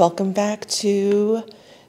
Welcome back to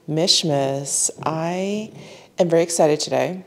Mishmas. I am very excited today.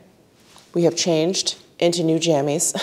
We have changed into new jammies.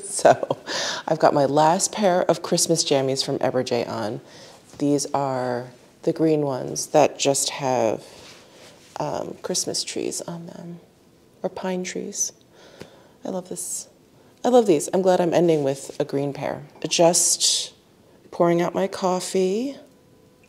so I've got my last pair of Christmas jammies from Eberjey on. These are the green ones that just have um, Christmas trees on them or pine trees. I love this. I love these. I'm glad I'm ending with a green pair. Just pouring out my coffee.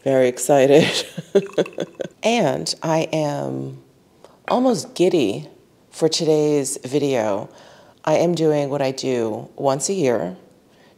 Very excited. and I am almost giddy for today's video. I am doing what I do once a year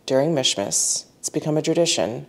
during Mishmas. It's become a tradition,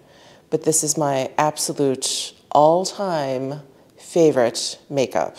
but this is my absolute all time favorite makeup.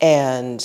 And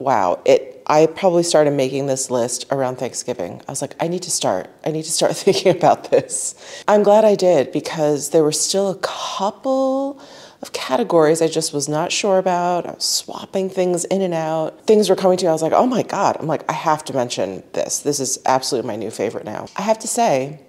wow, it I probably started making this list around Thanksgiving. I was like, I need to start. I need to start thinking about this. I'm glad I did because there were still a couple of categories I just was not sure about. I was swapping things in and out. Things were coming to me. I was like, oh my God. I'm like, I have to mention this. This is absolutely my new favorite now. I have to say,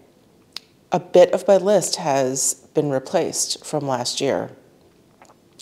a bit of my list has been replaced from last year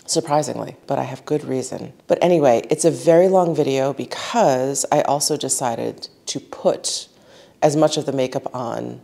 surprisingly, but I have good reason. But anyway, it's a very long video because I also decided to put as much of the makeup on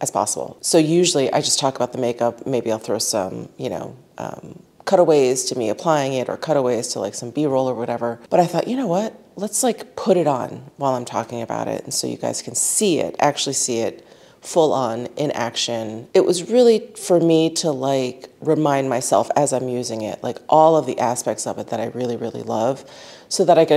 as possible. So usually I just talk about the makeup, maybe I'll throw some, you know, um, cutaways to me applying it or cutaways to like some b-roll or whatever but i thought you know what let's like put it on while i'm talking about it and so you guys can see it actually see it full on in action. It was really for me to like remind myself as I'm using it, like all of the aspects of it that I really, really love, so that I could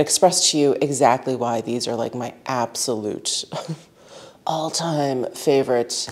express to you exactly why these are like my absolute all time favorite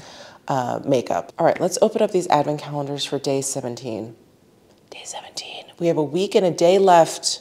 uh, makeup. All right, let's open up these advent calendars for day 17. Day 17. We have a week and a day left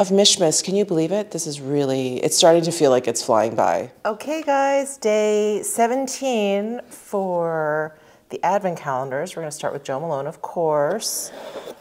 of Mishmas. Can you believe it? This is really, it's starting to feel like it's flying by. Okay, guys, day 17 for the advent calendars. We're going to start with Jo Malone, of course.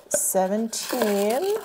17.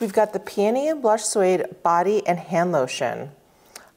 We've got the Peony and Blush Suede Body and Hand Lotion.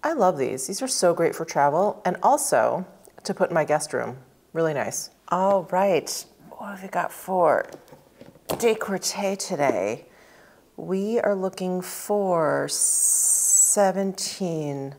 I love these. These are so great for travel and also to put in my guest room. Really nice. All right. What have we got for Decorte today? We are looking for 17.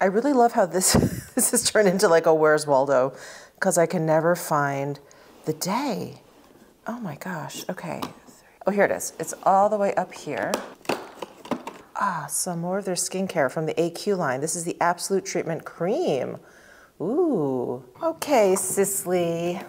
I really love how this, this has turned into like a Where's Waldo because I can never find the day. Oh my gosh, okay. Oh, here it is. It's all the way up here. Ah, some more of their skincare from the AQ line. This is the Absolute Treatment Cream. Ooh. Okay, Sisley,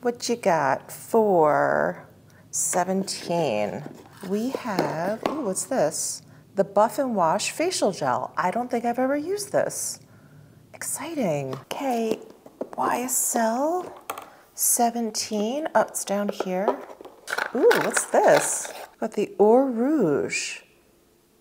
what you got for 17? We have, ooh, what's this? The Buff and Wash Facial Gel. I don't think I've ever used this. Exciting. Okay, YSL 17. Oh, it's down here. Ooh, what's this? Got the Or Rouge.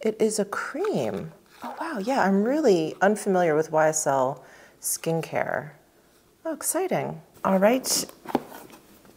It is a cream. Oh, wow. Yeah, I'm really unfamiliar with YSL skincare. Oh, exciting. All right.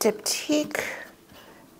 Diptyque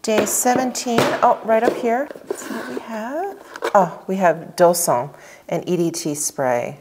Day 17, oh, right up here. What we have. Oh, we have Do Son and EDT spray.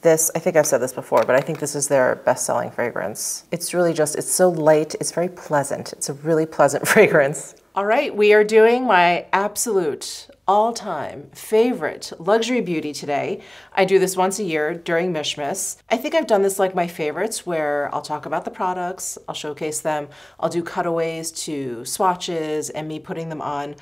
This, I think I've said this before, but I think this is their best-selling fragrance. It's really just, it's so light, it's very pleasant. It's a really pleasant fragrance. All right, we are doing my absolute all-time favorite luxury beauty today. I do this once a year during Mishmas. I think I've done this like my favorites where I'll talk about the products, I'll showcase them, I'll do cutaways to swatches and me putting them on.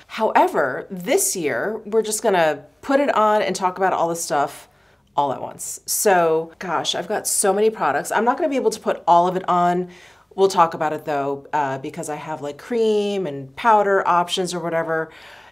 However, this year we're just gonna put it on and talk about all the stuff all at once. So gosh, I've got so many products. I'm not gonna be able to put all of it on We'll talk about it though, uh, because I have like cream and powder options or whatever.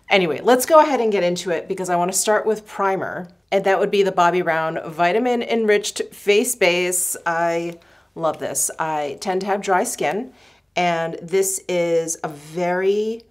Anyway, let's go ahead and get into it because I want to start with primer. And that would be the Bobbi Brown Vitamin Enriched Face Base. I love this. I tend to have dry skin and this is a very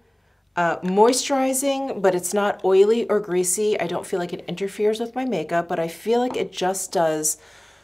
uh, moisturizing, but it's not oily or greasy. I don't feel like it interferes with my makeup, but I feel like it just does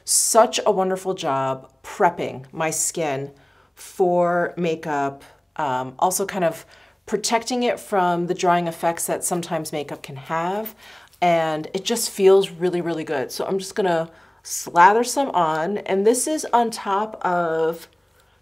such a wonderful job prepping my skin for makeup, um, also kind of protecting it from the drying effects that sometimes makeup can have. And it just feels really, really good. So I'm just gonna slather some on. And this is on top of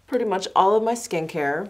pretty much all of my skincare.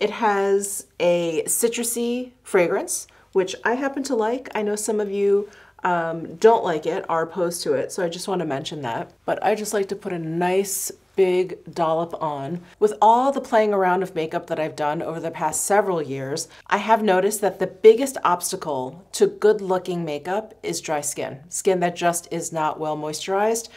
It has a citrusy fragrance, which I happen to like. I know some of you um, don't like it, are opposed to it, so I just want to mention that. But I just like to put a nice big dollop on. With all the playing around of makeup that I've done over the past several years, I have noticed that the biggest obstacle to good looking makeup is dry skin, skin that just is not well moisturized.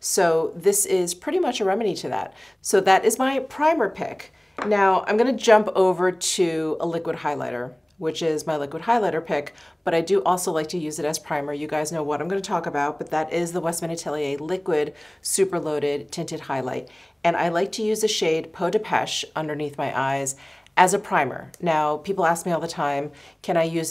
So this is pretty much a remedy to that. So that is my primer pick. Now I'm gonna jump over to a liquid highlighter which is my liquid highlighter pick, but I do also like to use it as primer. You guys know what I'm going to talk about, but that is the Westman Atelier Liquid Super Loaded Tinted Highlight. And I like to use the shade Peau de Pêche underneath my eyes as a primer. Now, people ask me all the time, can I use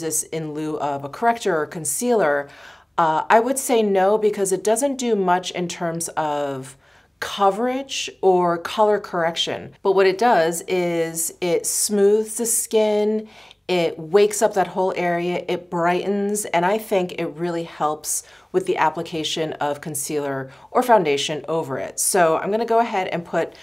this in lieu of a corrector or concealer? Uh, I would say no, because it doesn't do much in terms of coverage or color correction. But what it does is it smooths the skin, it wakes up that whole area, it brightens, and I think it really helps with the application of concealer or foundation over it. So I'm gonna go ahead and put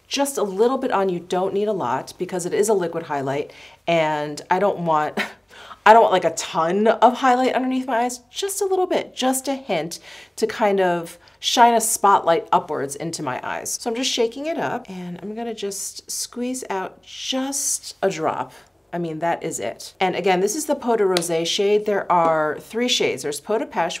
just a little bit on. You don't need a lot because it is a liquid highlight and I don't want I don't want like a ton of highlight underneath my eyes, just a little bit, just a hint to kind of shine a spotlight upwards into my eyes. So I'm just shaking it up and I'm gonna just squeeze out just a drop I mean, that is it. And again, this is the Peau de Rosé shade. There are three shades. There's Peau de Pêche,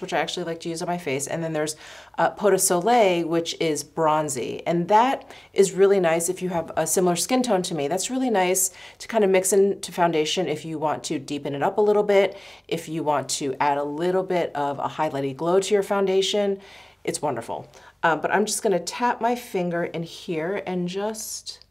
which I actually like to use on my face, and then there's uh, de Soleil, which is bronzy. And that is really nice if you have a similar skin tone to me. That's really nice to kind of mix into foundation if you want to deepen it up a little bit, if you want to add a little bit of a highlighty glow to your foundation. It's wonderful. Uh, but I'm just gonna tap my finger in here and just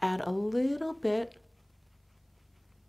add a little bit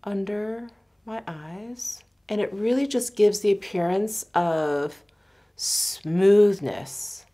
under my eyes. And it really just gives the appearance of smoothness,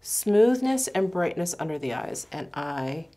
smoothness and brightness under the eyes. And I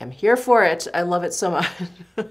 am here for it. I love it so much.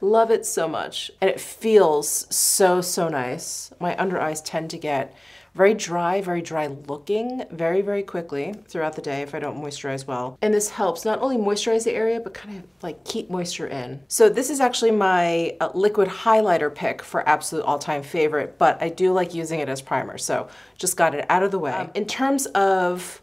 love it so much. And it feels so, so nice. My under eyes tend to get very dry, very dry looking very, very quickly throughout the day if I don't moisturize well. And this helps not only moisturize the area, but kind of like keep moisture in. So this is actually my uh, liquid highlighter pick for absolute all-time favorite, but I do like using it as primer. So just got it out of the way. Um, in terms of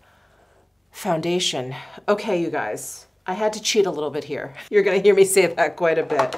foundation, okay, you guys, I had to cheat a little bit here. You're gonna hear me say that quite a bit.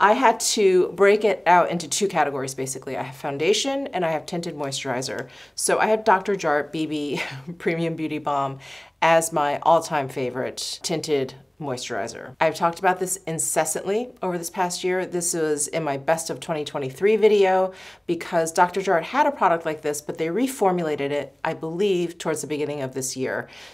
I had to break it out into two categories basically. I have foundation and I have tinted moisturizer. So I have Dr. Jart BB Premium Beauty Balm as my all-time favorite tinted moisturizer. I've talked about this incessantly over this past year. This was in my best of 2023 video because Dr. Jart had a product like this, but they reformulated it, I believe, towards the beginning of this year.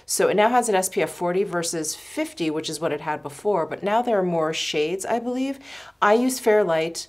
So it now has an SPF 40 versus 50, which is what it had before, but now there are more shades, I believe. I use Fairlight.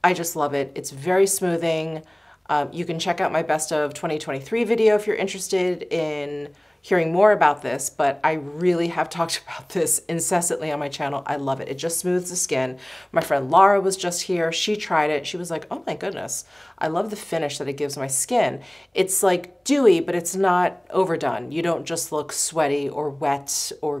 I just love it. It's very smoothing. Um, you can check out my best of 2023 video if you're interested in hearing more about this, but I really have talked about this incessantly on my channel. I love it. It just smooths the skin. My friend Laura was just here. She tried it. She was like, oh my goodness, I love the finish that it gives my skin. It's like dewy, but it's not overdone. You don't just look sweaty or wet or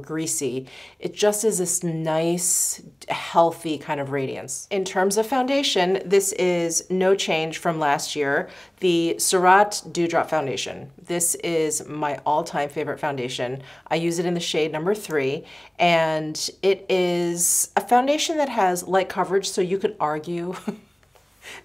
greasy. It just is this nice, healthy kind of radiance. In terms of foundation, this is no change from last year. The Surratt Dewdrop Foundation. This is my all-time favorite foundation. I use it in the shade number three, and it is a foundation that has light coverage, so you could argue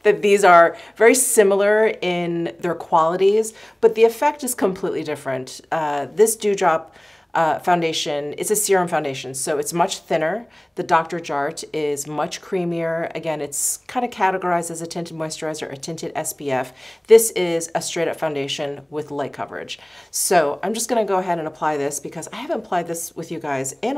that these are very similar in their qualities, but the effect is completely different. Uh, this Dewdrop uh, foundation is a serum foundation, so it's much thinner. The Dr. Jart is much creamier. Again, it's kind of categorized as a tinted moisturizer or tinted SPF. This is a straight up foundation with light coverage. So I'm just gonna go ahead and apply this because I haven't applied this with you guys in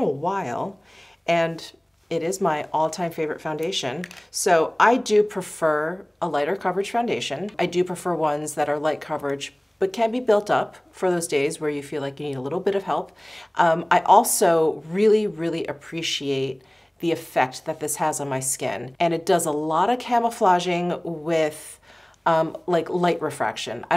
a while. And it is my all-time favorite foundation. So I do prefer a lighter coverage foundation. I do prefer ones that are light coverage but can be built up for those days where you feel like you need a little bit of help. Um, I also really, really appreciate the effect that this has on my skin. And it does a lot of camouflaging with um, like light refraction. I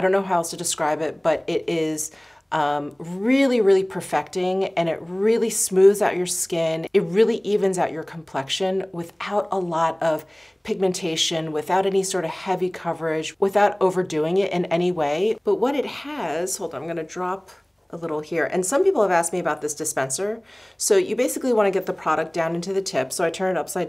don't know how else to describe it, but it is um, really, really perfecting and it really smooths out your skin. It really evens out your complexion without a lot of pigmentation, without any sort of heavy coverage, without overdoing it in any way. But what it has, hold on, I'm gonna drop a little here. And some people have asked me about this dispenser. So you basically wanna get the product down into the tip. So I turn it upside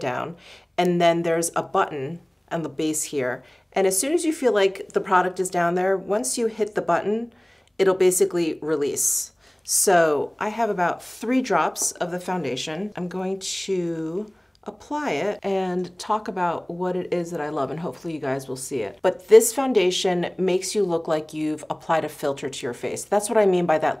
down and then there's a button on the base here. And as soon as you feel like the product is down there, once you hit the button, it'll basically release. So I have about three drops of the foundation. I'm going to apply it and talk about what it is that I love and hopefully you guys will see it. But this foundation makes you look like you've applied a filter to your face. That's what I mean by that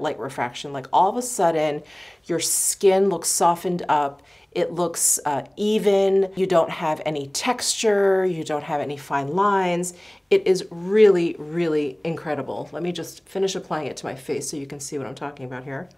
light refraction. Like all of a sudden your skin looks softened up. It looks uh, even. You don't have any texture. You don't have any fine lines. It is really, really incredible. Let me just finish applying it to my face so you can see what I'm talking about here.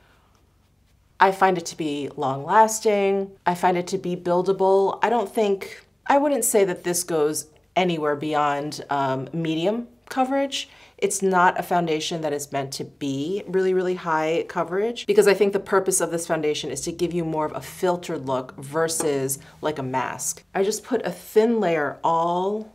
I find it to be long lasting. I find it to be buildable. I don't think, I wouldn't say that this goes anywhere beyond um, medium coverage. It's not a foundation that is meant to be really, really high coverage because I think the purpose of this foundation is to give you more of a filtered look versus like a mask. I just put a thin layer all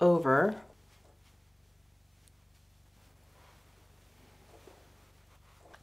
over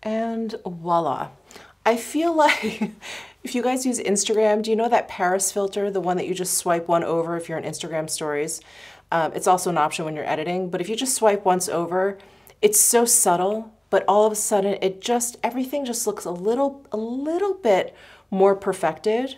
and voila. I feel like if you guys use Instagram, do you know that Paris filter, the one that you just swipe one over if you're on Instagram stories? Um, it's also an option when you're editing, but if you just swipe once over, it's so subtle, but all of a sudden it just, everything just looks a little, a little bit more perfected.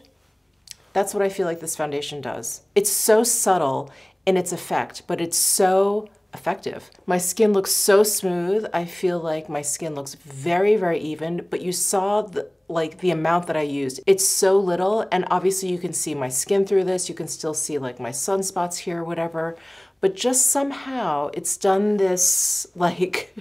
That's what I feel like this foundation does. It's so subtle in its effect, but it's so effective. My skin looks so smooth. I feel like my skin looks very, very even, but you saw the, like the amount that I used. It's so little, and obviously you can see my skin through this. You can still see like my sunspots here, whatever, but just somehow it's done this like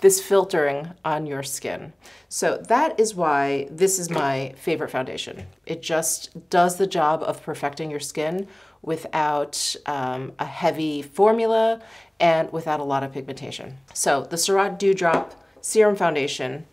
this filtering on your skin. So that is why this is my favorite foundation. It just does the job of perfecting your skin without um, a heavy formula and without a lot of pigmentation. So the Surratt Dewdrop Serum Foundation,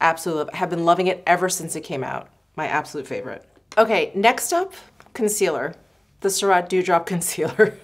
absolutely, have been loving it ever since it came out. My absolute favorite. Okay, next up, concealer. The Surratt Dewdrop Concealer.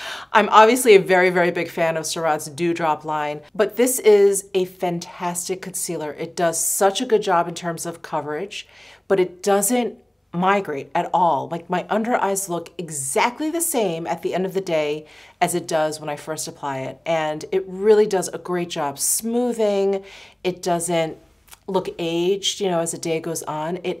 I'm obviously a very, very big fan of Surratt's Dewdrop line, but this is a fantastic concealer. It does such a good job in terms of coverage, but it doesn't migrate at all. Like my under eyes look exactly the same at the end of the day as it does when I first apply it. And it really does a great job smoothing. It doesn't look aged, you know, as the day goes on. It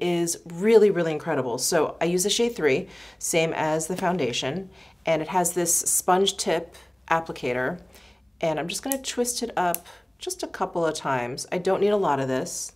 is really, really incredible. So I use a shade three, same as the foundation, and it has this sponge tip applicator. And I'm just gonna twist it up just a couple of times. I don't need a lot of this.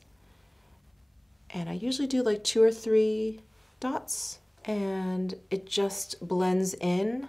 And I usually do like two or three dots and it just blends in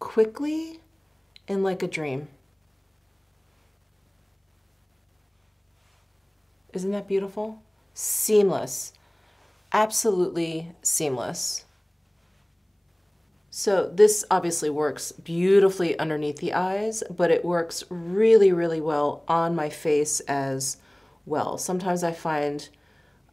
quickly and like a dream. Isn't that beautiful? Seamless, absolutely seamless. So this obviously works beautifully underneath the eyes, but it works really, really well on my face as well. Sometimes I find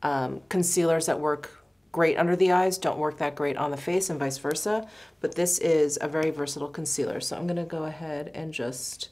um, concealers that work great under the eyes don't work that great on the face and vice versa, but this is a very versatile concealer. So I'm gonna go ahead and just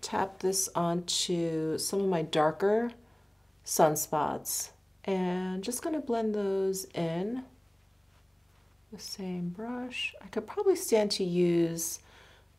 tap this onto some of my darker sunspots and just gonna blend those in the same brush. I could probably stand to use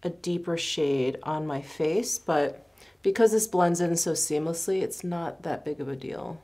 a deeper shade on my face, but because this blends in so seamlessly, it's not that big of a deal.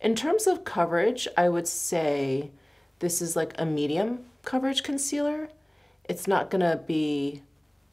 In terms of coverage, I would say this is like a medium coverage concealer. It's not gonna be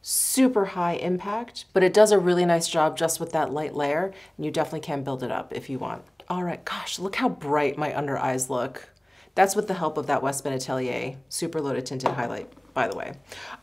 super high impact, but it does a really nice job just with that light layer, and you definitely can build it up if you want. All right, gosh, look how bright my under eyes look. That's with the help of that Westman Atelier Super Loaded Tinted Highlight, by the way.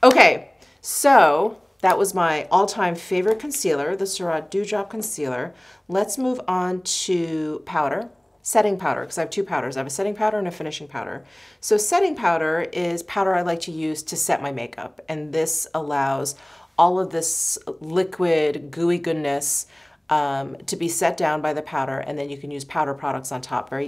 Okay, so that was my all-time favorite concealer, the Surratt Dewdrop Concealer. Let's move on to powder setting powder because I have two powders. I have a setting powder and a finishing powder. So setting powder is powder I like to use to set my makeup and this allows all of this liquid gooey goodness um, to be set down by the powder, and then you can use powder products on top very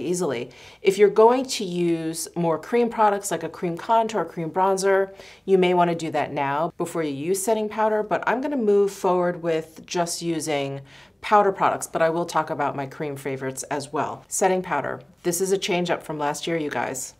easily. If you're going to use more cream products like a cream contour, cream bronzer, you may want to do that now before you use setting powder, but I'm going to move forward with just using powder products, but I will talk about my cream favorites as well. Setting powder. This is a change up from last year, you guys.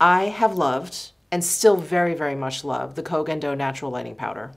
I have loved and still very, very much love the Koh Gen Do Natural Lighting Powder.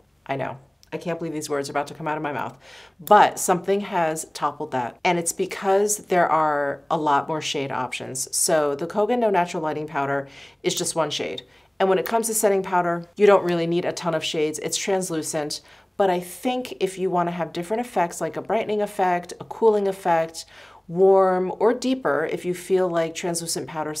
I know. I can't believe these words are about to come out of my mouth. But something has toppled that. And it's because there are a lot more shade options. So the Koh Gen Do Natural Lighting Powder is just one shade. And when it comes to setting powder, you don't really need a ton of shades. It's translucent. But I think if you want to have different effects like a brightening effect, a cooling effect, warm or deeper if you feel like translucent powders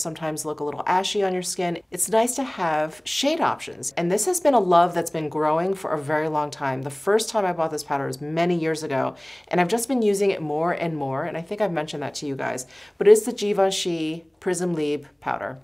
sometimes look a little ashy on your skin. It's nice to have shade options. And this has been a love that's been growing for a very long time. The first time I bought this powder was many years ago, and I've just been using it more and more, and I think I've mentioned that to you guys. But it's the Givenchy Prisme Libre powder.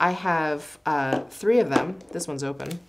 I have uh, three of them. This one's open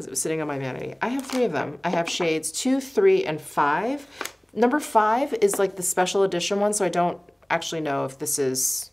because it was sitting on my vanity. I have three of them. I have shades two, three, and five. Number five is like the special edition one, so I don't actually know if this is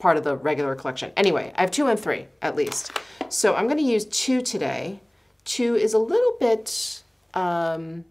part of the regular collection. Anyway, I have two and three at least. So I'm gonna use two today. Two is a little bit, um,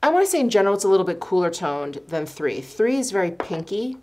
I wanna say in general it's a little bit cooler toned than three. Three is very pinky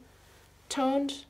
toned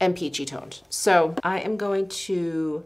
and peachy toned. So I am going to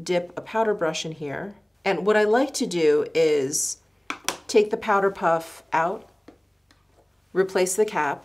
dip a powder brush in here. And what I like to do is take the powder puff out, replace the cap,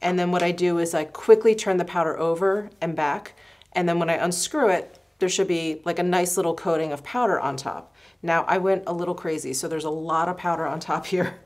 and then what I do is I quickly turn the powder over and back, and then when I unscrew it, there should be like a nice little coating of powder on top. Now I went a little crazy, so there's a lot of powder on top here.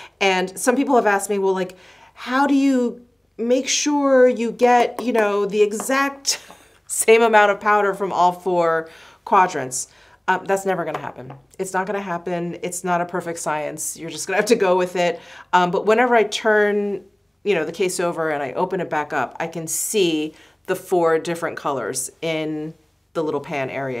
and some people have asked me, well, like, how do you make sure you get, you know, the exact same amount of powder from all four quadrants? Um, that's never going to happen. It's not going to happen. It's not a perfect science. You're just going to have to go with it. Um, but whenever I turn, you know, the case over and I open it back up, I can see the four different colors in the little pan area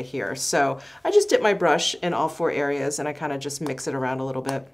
here. So I just dip my brush in all four areas and I kind of just mix it around a little bit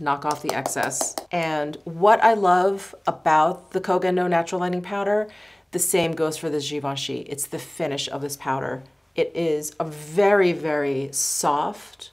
knock off the excess. And what I love about the Koh Gen Do Natural Lighting Powder, the same goes for the Givenchy. It's the finish of this powder. It is a very, very soft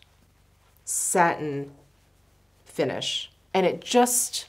satin finish. And it just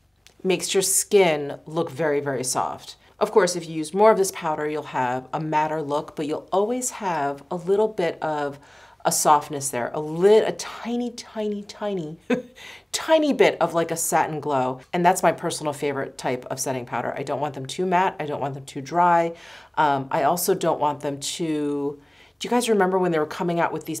makes your skin look very, very soft. Of course, if you use more of this powder, you'll have a matter look, but you'll always have a little bit of a softness there, a lit, a tiny, tiny, tiny, tiny bit of like a satin glow. And that's my personal favorite type of setting powder. I don't want them too matte. I don't want them too dry. Um, I also don't want them too, do you guys remember when they were coming out with these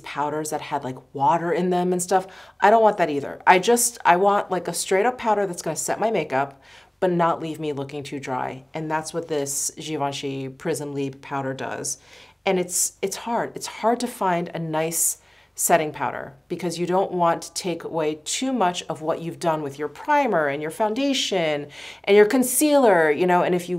powders that had like water in them and stuff? I don't want that either. I just, I want like a straight up powder that's gonna set my makeup, but not leave me looking too dry. And that's what this Givenchy Prisme Libre powder does. And it's, it's hard. It's hard to find a nice setting powder because you don't want to take away too much of what you've done with your primer and your foundation and your concealer, you know, and if you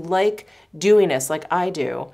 like dewiness like I do,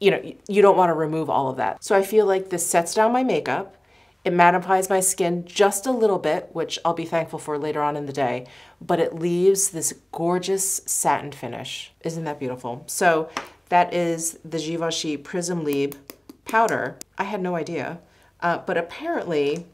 you know, you don't want to remove all of that. So I feel like this sets down my makeup. It mattifies my skin just a little bit, which I'll be thankful for later on in the day, but it leaves this gorgeous satin finish. Isn't that beautiful? So that is the Givenchy Prisme Libre powder. I had no idea, uh, but apparently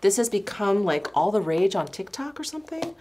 this has become like all the rage on TikTok or something.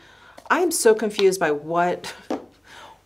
I am so confused by what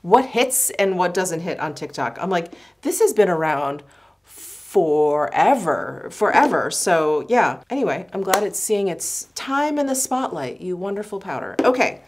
what hits and what doesn't hit on TikTok. I'm like, this has been around forever, forever. So yeah, anyway, I'm glad it's seeing its time in the spotlight, you wonderful powder. Okay,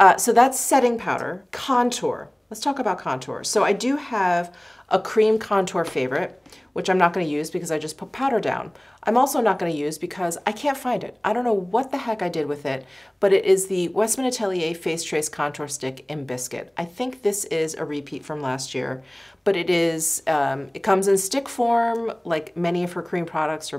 uh, so that's setting powder. Contour, let's talk about contour. So I do have a cream contour favorite, which I'm not gonna use because I just put powder down. I'm also not gonna use because I can't find it. I don't know what the heck I did with it, but it is the Westman Atelier Face Trace Contour Stick in Biscuit. I think this is a repeat from last year, but it is, um, it comes in stick form, like many of her cream products, her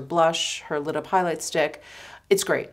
blush, her lit up highlight stick. It's great.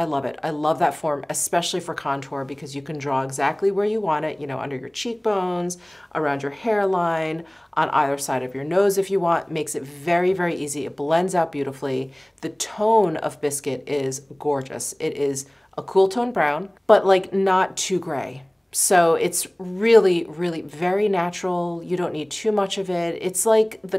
I love it. I love that form, especially for contour because you can draw exactly where you want it, you know, under your cheekbones, around your hairline, on either side of your nose if you want. Makes it very, very easy. It blends out beautifully. The tone of Biscuit is gorgeous. It is a cool tone brown, but like not too gray. So it's really, really very natural. You don't need too much of it. It's like the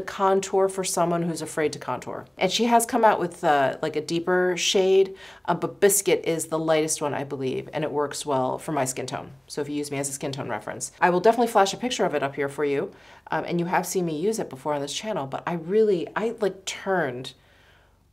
contour for someone who's afraid to contour. And she has come out with uh, like a deeper shade, uh, but Biscuit is the lightest one, I believe, and it works well for my skin tone. So if you use me as a skin tone reference, I will definitely flash a picture of it up here for you. Um, and you have seen me use it before on this channel, but I really, I like turned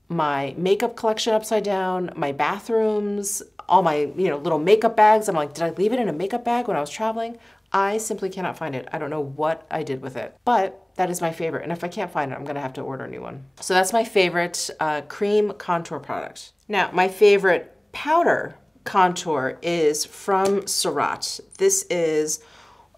my makeup collection upside down, my bathrooms, all my, you know, little makeup bags. I'm like, did I leave it in a makeup bag when I was traveling? I simply cannot find it. I don't know what I did with it, but that is my favorite. And if I can't find it, I'm gonna have to order a new one. So that's my favorite uh, cream contour product. Now, my favorite powder contour is from Surratt. This is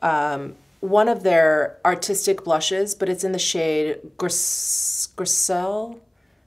um, one of their artistic blushes, but it's in the shade Gris Griselle.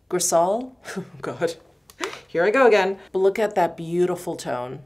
Griselle? Oh, God. Here I go again. But look at that beautiful tone.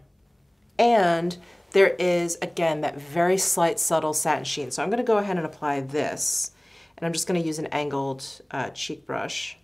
And there is, again, that very slight subtle satin sheen. So I'm gonna go ahead and apply this. And I'm just gonna use an angled uh, cheek brush.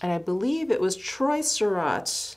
And I believe it was Troy Surratt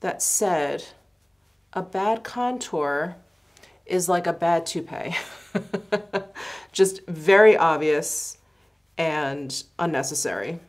that said, a bad contour is like a bad toupee. just very obvious and unnecessary.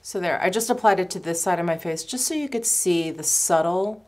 So there, I just applied it to this side of my face just so you could see the subtle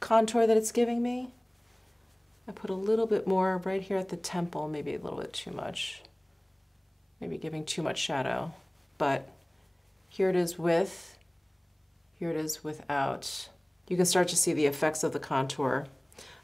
contour that it's giving me. I put a little bit more right here at the temple, maybe a little bit too much. Maybe giving too much shadow. But here it is with, here it is without. You can start to see the effects of the contour.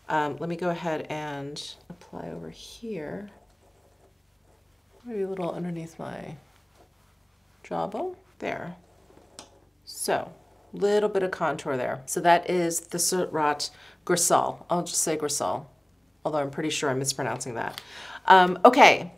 Um, let me go ahead and apply over here. Maybe a little underneath my jawbone. There. So, little bit of contour there. So that is the Surratt Griselle. I'll just say Griselle, although I'm pretty sure I'm mispronouncing that. Um, okay,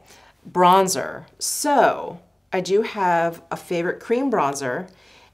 bronzer. So I do have a favorite cream bronzer,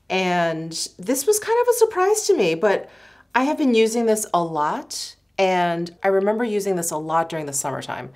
and this was kind of a surprise to me, but I have been using this a lot, and I remember using this a lot during the summertime.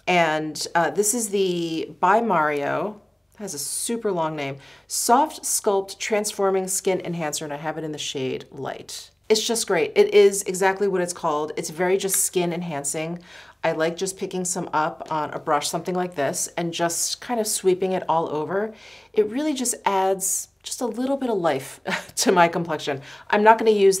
And uh, this is the by Mario has a super long name. Soft Sculpt Transforming Skin Enhancer, and I have it in the shade Light. It's just great. It is exactly what it's called. It's very just skin enhancing. I like just picking some up on a brush, something like this, and just kind of sweeping it all over. It really just adds just a little bit of life to my complexion. I'm not gonna use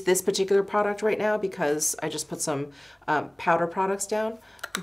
this particular product right now because I just put some um, powder products down,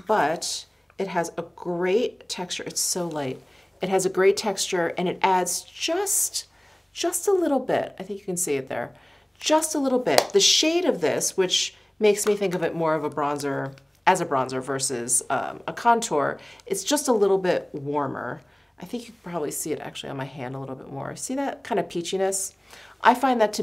but it has a great texture. It's so light. It has a great texture and it adds just, just a little bit. I think you can see it there. Just a little bit. The shade of this, which makes me think of it more of a bronzer as a bronzer versus um, a contour, it's just a little bit warmer. I think you can probably see it actually on my hand a little bit more. See that kind of peachiness? I find that to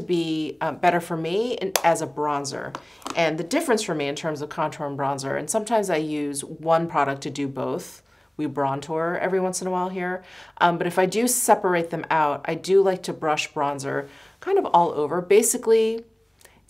be um, better for me in, as a bronzer. And the difference for me in terms of contour and bronzer, and sometimes I use one product to do both, we bronzer every once in a while here. Um, but if I do separate them out, I do like to brush bronzer kind of all over. Basically,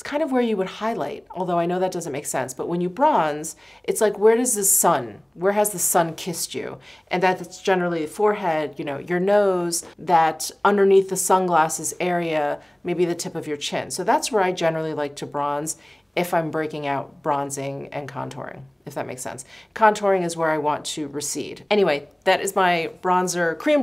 it's kind of where you would highlight, although I know that doesn't make sense. But when you bronze, it's like, where does the sun, where has the sun kissed you? And that's generally the forehead, you know, your nose, that underneath the sunglasses area, maybe the tip of your chin. So that's where I generally like to bronze if I'm breaking out bronzing and contouring, if that makes sense. Contouring is where I want to recede. Anyway, that is my bronzer, cream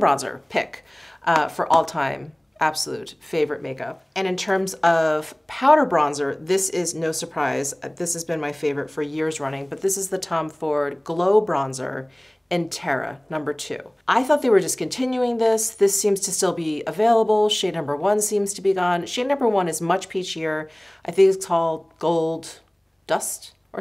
bronzer pick uh, for all time absolute favorite makeup. And in terms of powder bronzer, this is no surprise. Uh, this has been my favorite for years running, but this is the Tom Ford Glow Bronzer in Terra number two. I thought they were discontinuing this. This seems to still be available. Shade number one seems to be gone. Shade number one is much peachier. I think it's called Gold Dust or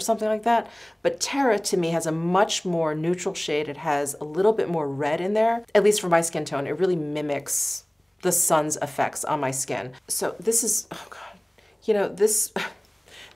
something like that. But Terra to me has a much more neutral shade. It has a little bit more red in there, at least for my skin tone. It really mimics the sun's effects on my skin. So this is, oh God, you know, this,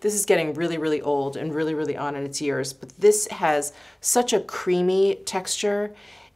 This is getting really, really old and really, really on in its years, but this has such a creamy texture.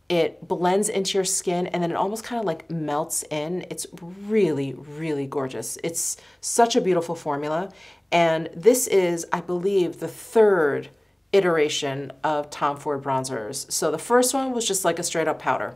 It blends into your skin and then it almost kind of like melts in. It's really, really gorgeous. It's such a beautiful formula. And this is, I believe, the third iteration of Tom Ford bronzers. So the first one was just like a straight up powder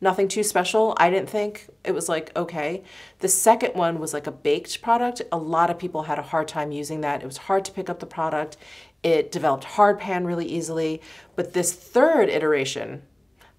Nothing too special, I didn't think. It was like, okay. The second one was like a baked product. A lot of people had a hard time using that. It was hard to pick up the product. It developed hard pan really easily. But this third iteration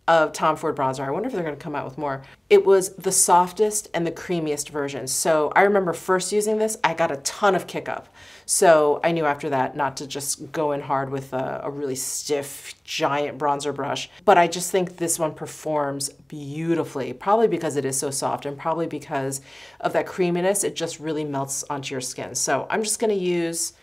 of Tom Ford bronzer. I wonder if they're going to come out with more. It was the softest and the creamiest version. So I remember first using this, I got a ton of kick up. So I knew after that not to just go in hard with a, a really stiff, giant bronzer brush. But I just think this one performs beautifully, probably because it is so soft and probably because of that creaminess. It just really melts onto your skin. So I'm just going to use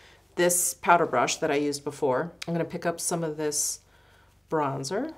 this powder brush that I used before. I'm going to pick up some of this bronzer.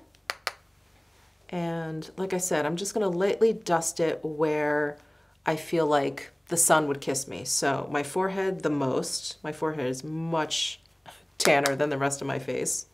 And like I said, I'm just gonna lightly dust it where I feel like the sun would kiss me. So my forehead the most. My forehead is much tanner than the rest of my face.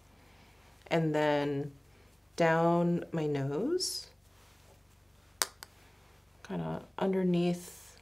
And then down my nose, kind of underneath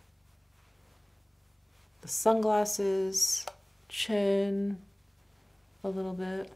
the sunglasses, chin a little bit,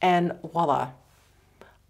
and voila,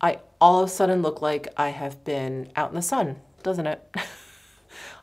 I all of a sudden look like I have been out in the sun, doesn't it?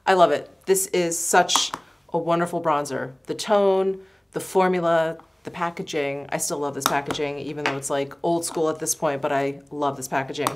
I love it. This is such a wonderful bronzer. The tone, the formula, the packaging. I still love this packaging, even though it's like old school at this point, but I love this packaging.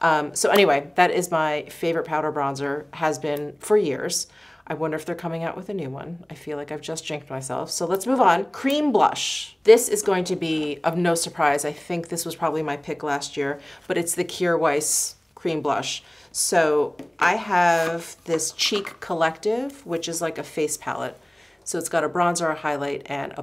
Um, so anyway, that is my favorite powder bronzer, has been for years. I wonder if they're coming out with a new one. I feel like I've just jinked myself. So let's move on. Cream blush. This is going to be of no surprise. I think this was probably my pick last year, but it's the Kjaer Weis cream blush. So I have this Cheek Collective, which is like a face palette. So it's got a bronzer, a highlight, and a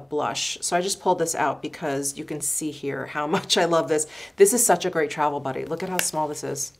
blush. So I just pulled this out because you can see here how much I love this. This is such a great travel buddy. Look at how small this is.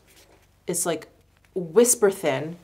It's like whisper thin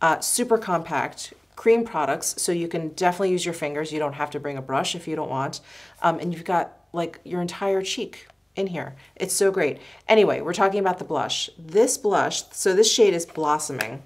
uh, super compact cream products, so you can definitely use your fingers. You don't have to bring a brush if you don't want. Um, and you've got like your entire cheek in here. It's so great. Anyway, we're talking about the blush. This blush, so this shade is Blossoming.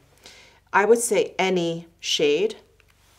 I would say any shade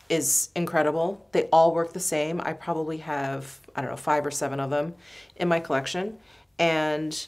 is incredible. They all work the same. I probably have, I don't know, five or seven of them in my collection. And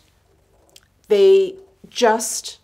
they just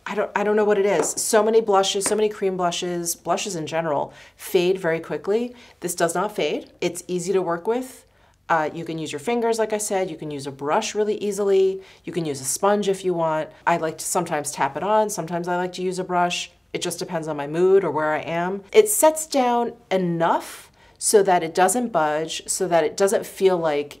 I don't, I don't know what it is. So many blushes, so many cream blushes, blushes in general, fade very quickly. This does not fade. It's easy to work with. Uh, you can use your fingers, like I said. You can use a brush really easily. You can use a sponge if you want. I like to sometimes tap it on. Sometimes I like to use a brush. It just depends on my mood or where I am. It sets down enough so that it doesn't budge, so that it doesn't feel like,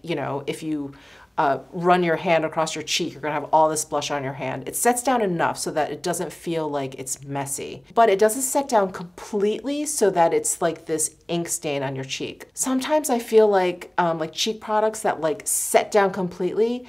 you know, if you uh, run your hand across your cheek, you're gonna have all this blush on your hand. It sets down enough so that it doesn't feel like it's messy, but it doesn't set down completely so that it's like this ink stain on your cheek. Sometimes I feel like um, like cheek products that like set down completely,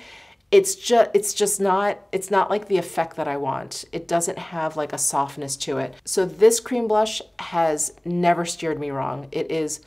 it's just it's just not it's not like the effect that I want. It doesn't have like a softness to it. So this cream blush has never steered me wrong. It is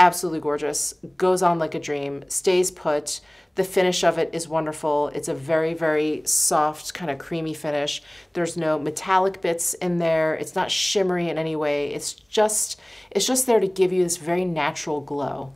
absolutely gorgeous, goes on like a dream, stays put. The finish of it is wonderful. It's a very, very soft, kind of creamy finish. There's no metallic bits in there. It's not shimmery in any way. It's just, it's just there to give you this very natural glow.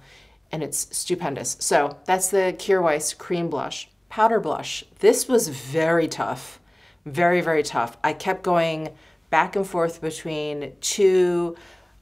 And it's stupendous. So that's the Kjaer Weis Cream Blush. Powder blush. This was very tough. Very, very tough. I kept going back and forth between two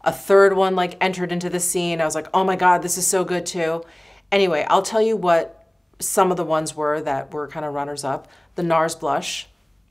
a third one like entered into the scene. I was like, oh my God, this is so good too. Anyway, I'll tell you what some of the ones were that were kind of runners up. The NARS blush.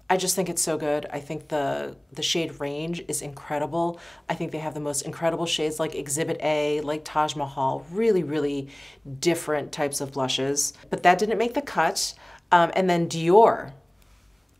I just think it's so good. I think the the shade range is incredible. I think they have the most incredible shades like Exhibit A, like Taj Mahal, really, really different types of blushes. But that didn't make the cut. Um, and then Dior.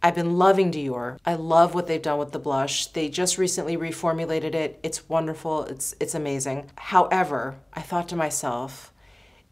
I've been loving Dior. I love what they've done with the blush. They just recently reformulated it. It's wonderful. It's it's amazing. However, I thought to myself,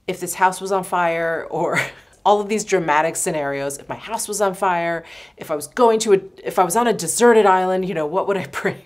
if this house was on fire or all of these dramatic scenarios, if my house was on fire, if I was going to a if I was on a deserted island, you know, what would I bring?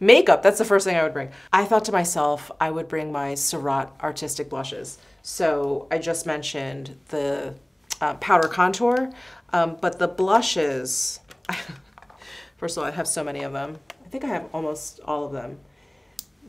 Makeup, that's the first thing I would bring. I thought to myself, I would bring my Surratt artistic blushes. So I just mentioned the uh, powder contour. Um, but the blushes, first of all, I have so many of them. I think I have almost all of them.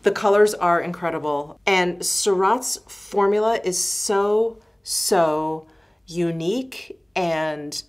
The colors are incredible. And Surratt's formula is so, so unique and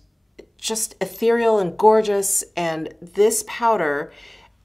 just ethereal and gorgeous. And this powder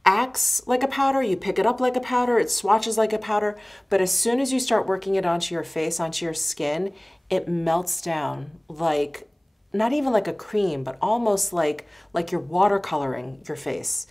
acts like a powder. You pick it up like a powder. It swatches like a powder. But as soon as you start working it onto your face, onto your skin, it melts down like not even like a cream, but almost like like you're watercoloring your face.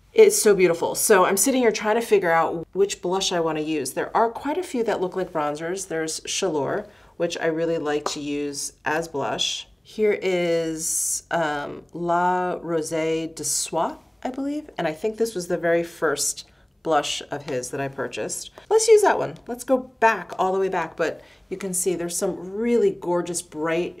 It's so beautiful. So I'm sitting here trying to figure out which blush I want to use. There are quite a few that look like bronzers. There's Chaleur, which I really like to use as blush. Here is um, La Rosée de Soie, I believe. And I think this was the very first blush of his that I purchased. Let's use that one. Let's go back, all the way back. But you can see there's some really gorgeous bright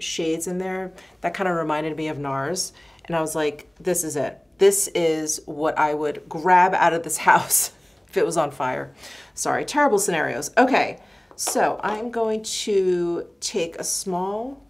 shades in there that kind of reminded me of NARS. And I was like, this is it. This is what I would grab out of this house if it was on fire. Sorry, terrible scenarios. Okay, so I'm going to take a small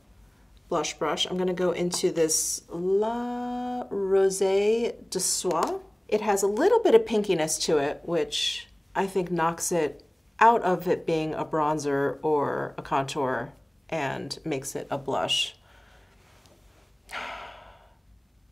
blush brush. I'm gonna go into this La Rosée de Soie. It has a little bit of pinkiness to it, which I think knocks it out of it being a bronzer or a contour and makes it a blush.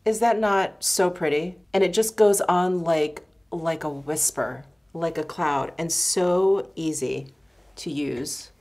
Is that not so pretty? And it just goes on like like a whisper, like a cloud, and so easy to use.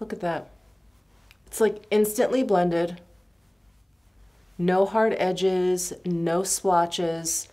Look at that. It's like instantly blended. No hard edges, no splotches.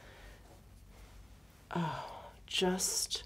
Oh, just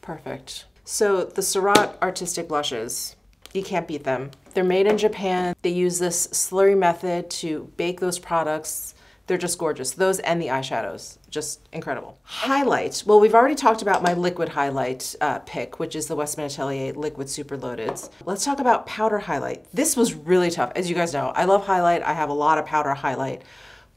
perfect. So the Surratt Artistic Blushes, you can't beat them. They're made in Japan. They use this slurry method to bake those products. They're just gorgeous. Those and the eyeshadows, just incredible. Highlight. Well, we've already talked about my liquid highlight uh, pick, which is the Westman Atelier Liquid Super Loadeds. Let's talk about powder highlight. This was really tough. As you guys know, I love highlight. I have a lot of powder highlight,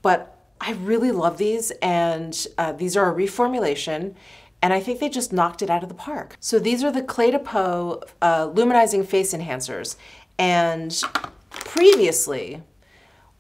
but I really love these and uh, these are a reformulation and I think they just knocked it out of the park. So these are the Clé de Peau uh, Luminizing Face Enhancers. And previously,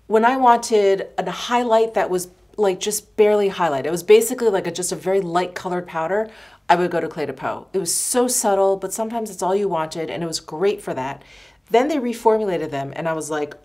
when I wanted a highlight that was like just barely highlight, it was basically like a, just a very light colored powder, I would go to Clé de Peau. It was so subtle, but sometimes it's all you wanted, and it was great for that. Then they reformulated them, and I was like,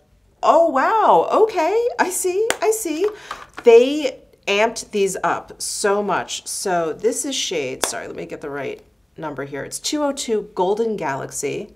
oh wow, okay, I see, I see. They amped these up so much. So this is shade, sorry, let me get the right number here. It's 202 Golden Galaxy.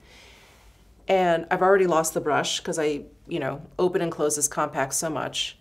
And I've already lost the brush because I, you know, open and close this compact so much.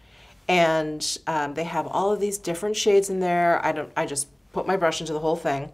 And um, they have all of these different shades in there. I don't, I just put my brush into the whole thing.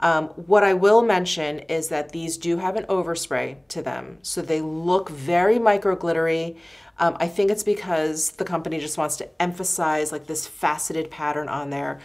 Um, what I will mention is that these do have an overspray to them. So they look very micro glittery. Um, I think it's because the company just wants to emphasize like this faceted pattern on there.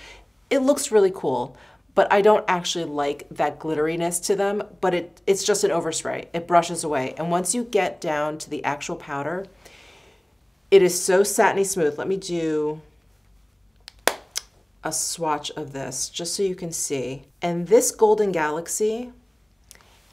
It looks really cool, but I don't actually like that glitteriness to them, but it, it's just an overspray. It brushes away. And once you get down to the actual powder, it is so satiny smooth. Let me do a swatch of this just so you can see. And this Golden Galaxy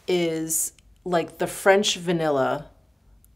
is like the French vanilla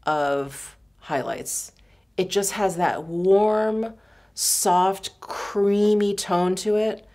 of highlights. It just has that warm, soft, creamy tone to it.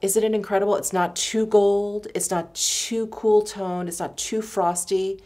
Isn't it incredible? It's not too gold. It's not too cool toned. It's not too frosty.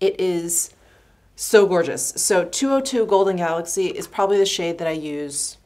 It is so gorgeous. So 202 Golden Galaxy is probably the shade that I use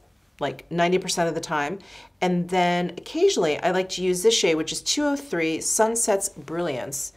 like 90% of the time. And then occasionally I like to use this shade, which is 203 Sunset's Brilliance.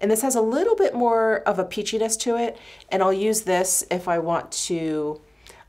And this has a little bit more of a peachiness to it. And I'll use this if I want to,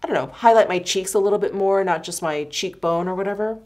I don't know, highlight my cheeks a little bit more, not just my cheekbone or whatever.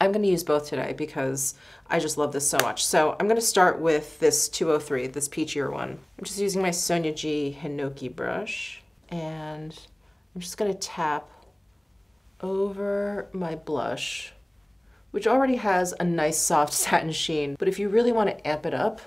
I'm going to use both today because I just love this so much. So I'm going to start with this 203, this peachier one. I'm just using my Sonia G Hinoki brush and I'm just going to tap over my blush, which already has a nice soft satin sheen. But if you really want to amp it up,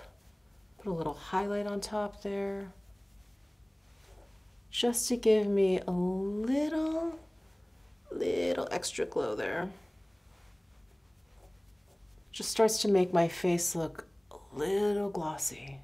put a little highlight on top there, just to give me a little, little extra glow there. Just starts to make my face look a little glossy.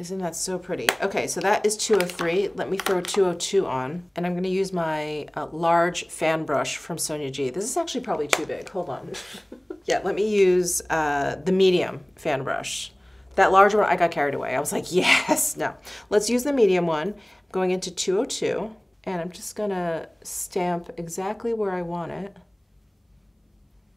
Isn't that so pretty? Okay, so that is 203. Let me throw 202 on. And I'm gonna use my uh, large fan brush from Sonia G. This is actually probably too big, hold on. yeah, let me use uh, the medium fan brush. That large one, I got carried away. I was like, yes, no. Let's use the medium one. Going into 202, and I'm just gonna stamp exactly where I want it.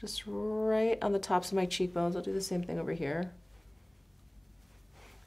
Just right on the tops of my cheekbones. I'll do the same thing over here.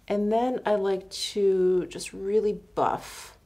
And then I like to just really buff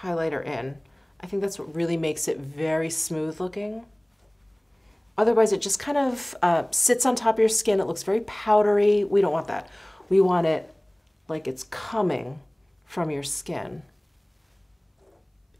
highlighter in. I think that's what really makes it very smooth looking. Otherwise, it just kind of uh, sits on top of your skin. It looks very powdery. We don't want that. We want it like it's coming from your skin.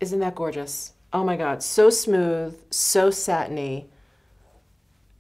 Isn't that gorgeous? Oh my God, so smooth, so satiny.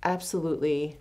Absolutely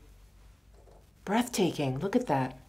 breathtaking. Look at that.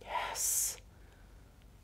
Yes.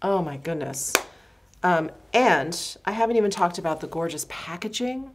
Oh my goodness. Um, and I haven't even talked about the gorgeous packaging.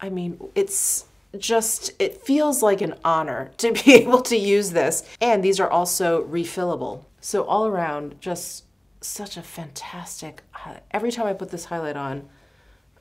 I mean, it's just, it feels like an honor to be able to use this. And these are also refillable. So all around, just such a fantastic, every time I put this highlight on,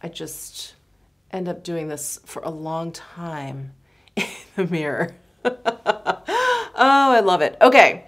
I just end up doing this for a long time in the mirror. oh, I love it. Okay.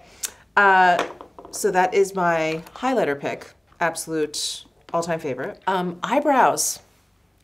Uh, so that is my highlighter pick absolute all-time favorite. Um, eyebrows.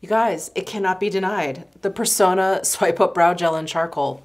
You guys, it cannot be denied. The Persona Swipe Up Brow Gel in Charcoal.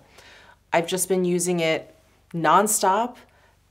I've just been using it nonstop.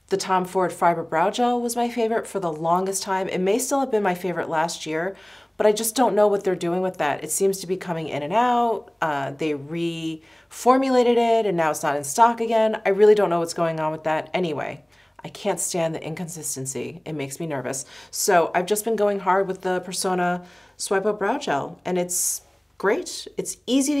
The Tom Ford Fiber Brow Gel was my favorite for the longest time. It may still have been my favorite last year, but I just don't know what they're doing with that. It seems to be coming in and out. Uh, they reformulated it and now it's not in stock again. I really don't know what's going on with that. Anyway, I can't stand the inconsistency. It makes me nervous. So I've just been going hard with the Persona Swipe Up Brow Gel and it's great. It's easy to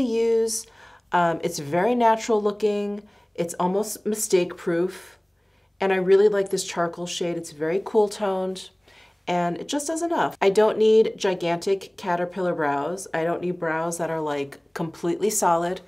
use. Um, it's very natural looking. It's almost mistake proof. And I really like this charcoal shade. It's very cool toned and it just does enough. I don't need gigantic caterpillar brows. I don't need brows that are like completely solid.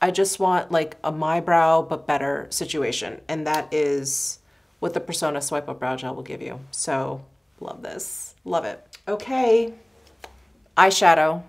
I just want like a my brow but better situation. And that is what the Persona Swipe Up Brow Gel will give you. So love this, love it. Okay, eyeshadow.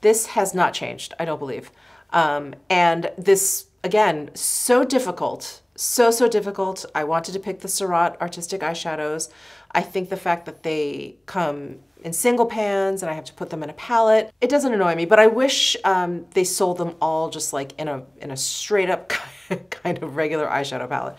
This has not changed, I don't believe. Um, and this, again, so difficult, so, so difficult. I wanted to pick the Surratt Artistic Eyeshadows. I think the fact that they come in single pans and I have to put them in a palette. It doesn't annoy me, but I wish um, they sold them all just like in a, in a straight up kind of regular eyeshadow palette.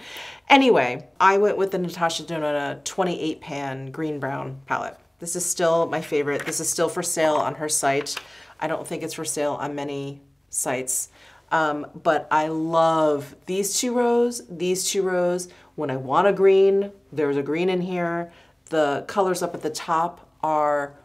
Anyway, I went with the Natasha Denona 28 pan green brown palette. This is still my favorite. This is still for sale on her site. I don't think it's for sale on many sites. Um, but I love these two rows, these two rows. When I want a green, there's a green in here. The colors up at the top are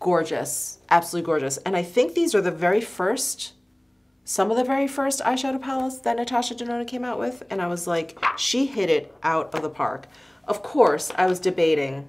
gorgeous, absolutely gorgeous. And I think these are the very first, some of the very first eyeshadow palettes that Natasha Denona came out with. And I was like, she hit it out of the park. Of course, I was debating,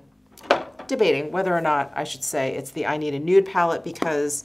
debating whether or not I should say it's the I Need a Nude palette because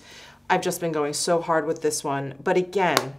I've just been going so hard with this one. But again,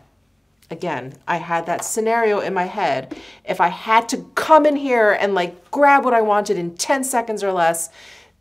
again, I had that scenario in my head. If I had to come in here and like grab what I wanted in 10 seconds or less,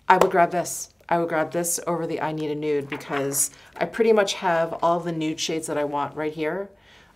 I would grab this. I would grab this over the I Need a Nude because I pretty much have all the nude shades that I want right here.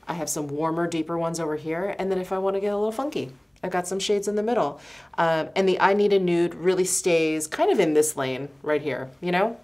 I have some warmer, deeper ones over here. And then if I want to get a little funky, I've got some shades in the middle. Um, and the I Need a Nude really stays kind of in this lane right here, you know?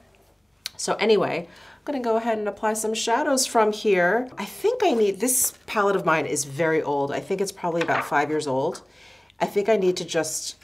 So anyway, I'm gonna go ahead and apply some shadows from here. I think I need, this palette of mine is very old. I think it's probably about five years old. I think I need to just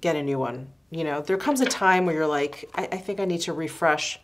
get a new one you know, there comes a time where you're like, I, I think I need to refresh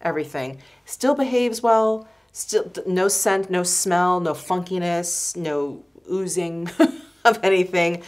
everything. Still behaves well, still no scent, no smell, no funkiness, no oozing of anything.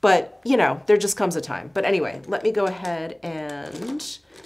But, you know, there just comes a time. But anyway, let me go ahead and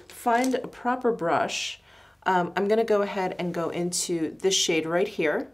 find a proper brush. Um, I'm going to go ahead and go into this shade right here,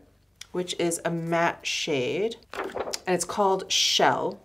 which is a matte shade, and it's called Shell.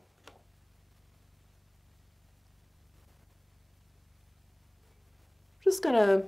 just gonna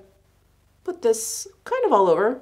put this kind of all over.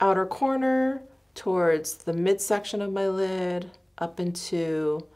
Outer corner towards the midsection of my lid, up into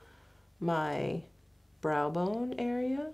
my brow bone area.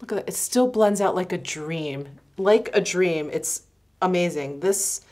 Look at that, it still blends out like a dream. Like a dream, it's amazing. This,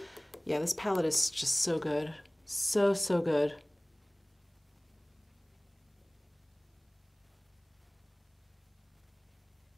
yeah, this palette is just so good. So, so good.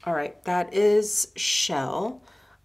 All right, that is Shell.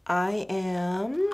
I am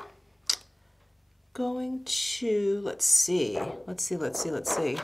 going to, let's see, let's see, let's see, let's see.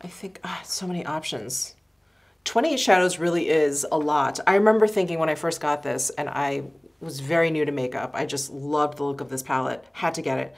I think, ah, so many options. 28 shadows really is a lot. I remember thinking when I first got this, and I was very new to makeup, I just loved the look of this palette, had to get it.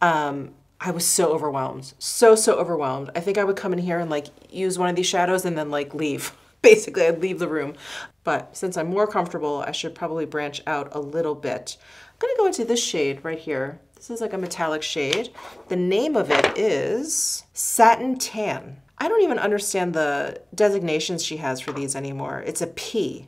Um, I was so overwhelmed, so, so overwhelmed. I think I would come in here and like use one of these shadows and then like leave. Basically, I'd leave the room. But since I'm more comfortable, I should probably branch out a little bit. I'm gonna go into this shade right here. This is like a metallic shade. The name of it is Satin Tan. I don't even understand the designations she has for these anymore. It's a P.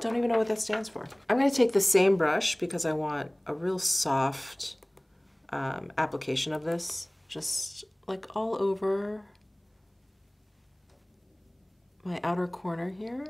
Don't even know what that stands for. I'm gonna take the same brush because I want a real soft um, application of this, just like all over my outer corner here.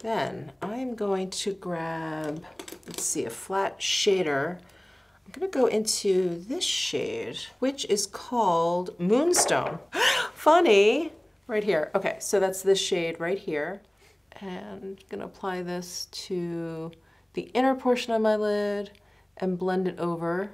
Then I'm going to grab, let's see, a flat shader. I'm gonna go into this shade, which is called Moonstone. Funny, right here. Okay, so that's this shade right here. And I'm gonna apply this to the inner portion of my lid and blend it over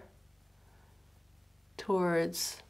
towards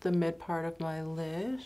the mid part of my lid.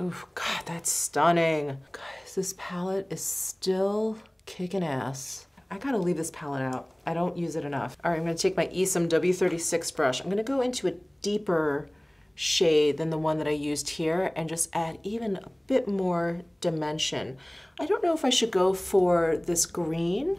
Oh God, that's stunning. Guys, this palette is still kicking ass. I gotta leave this palette out. I don't use it enough. All right, I'm gonna take my Esom W36 brush. I'm gonna go into a deeper shade than the one that I used here and just add even a bit more dimension. I don't know if I should go for this green,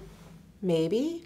maybe,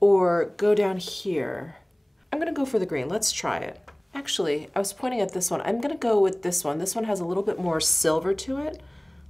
or go down here. I'm gonna go for the green, let's try it. Actually, I was pointing at this one. I'm gonna go with this one. This one has a little bit more silver to it.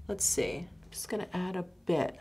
Let's see, I'm just gonna add a bit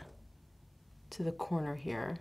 to the corner here.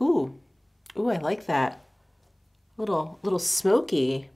Ooh, ooh, I like that little, little smoky.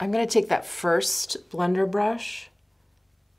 I'm gonna take that first blender brush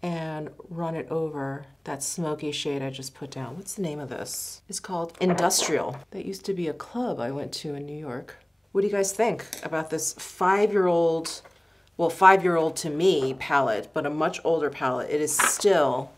and run it over that smoky shade I just put down. What's the name of this? It's called Industrial. That used to be a club I went to in New York. What do you guys think about this five-year-old, well, five-year-old to me palette, but a much older palette? It is still,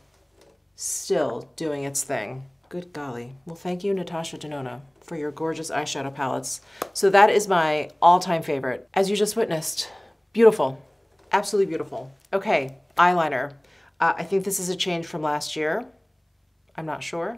still doing its thing. Good golly. Well, thank you, Natasha Denona, for your gorgeous eyeshadow palettes. So that is my all-time favorite, as you just witnessed. Beautiful. Absolutely beautiful. Okay, eyeliner. Uh, I think this is a change from last year. I'm not sure.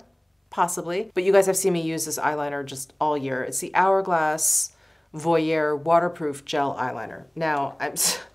Possibly. But you guys have seen me use this eyeliner just all year. It's the Hourglass Voyeur Waterproof Gel Eyeliner. Now, I'm,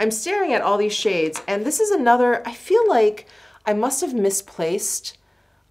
I'm staring at all these shades, and this is another, I feel like I must have misplaced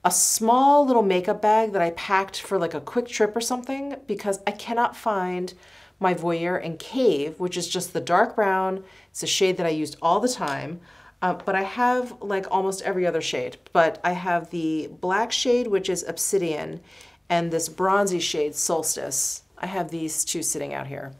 a small little makeup bag that I packed for like a quick trip or something because I cannot find my Voyeur and Cave, which is just the dark brown. It's a shade that I used all the time. Uh, but I have like almost every other shade. But I have the black shade, which is Obsidian, and this bronzy shade, Solstice. I have these two sitting out here.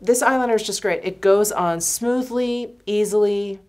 This eyeliner is just great. It goes on smoothly, easily,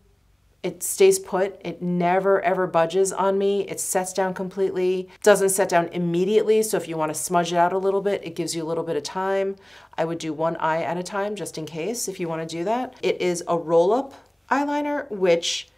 it stays put. It never ever budges on me. It sets down completely. Doesn't set down immediately. So if you want to smudge it out a little bit, it gives you a little bit of time. I would do one eye at a time just in case if you want to do that. It is a roll up eyeliner, which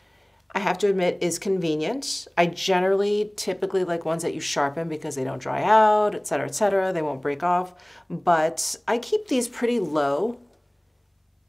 I have to admit is convenient. I generally typically like ones that you sharpen because they don't dry out, etc., etc. They won't break off, but I keep these pretty low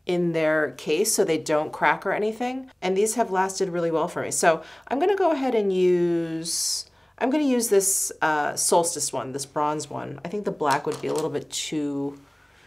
in their case so they don't crack or anything. And these have lasted really well for me. So I'm gonna go ahead and use, I'm gonna use this uh, Solstice one, this bronze one. I think the black would be a little bit too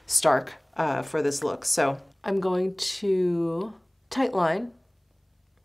stark uh, for this look. So I'm going to tight line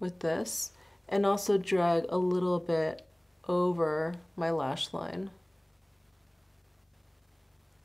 with this and also drag a little bit over my lash line.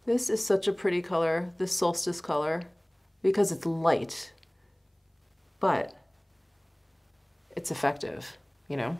This is such a pretty color, this solstice color because it's light, but it's effective, you know?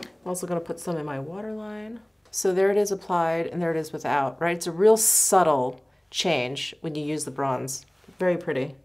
I'm also gonna put some in my waterline. So there it is applied and there it is without, right? It's a real subtle change when you use the bronze. Very pretty.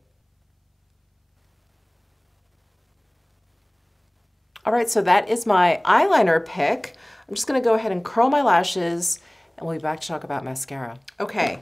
All right, so that is my eyeliner pick. I'm just gonna go ahead and curl my lashes and we'll be back to talk about mascara. Okay,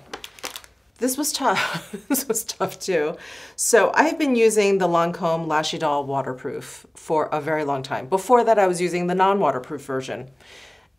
this was tough. this was tough too. So I have been using the Lancome Lash Idôle waterproof for a very long time. Before that, I was using the non-waterproof version.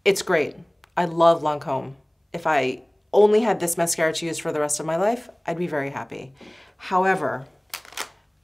It's great. I love Lancome. If I only had this mascara to use for the rest of my life, I'd be very happy. However,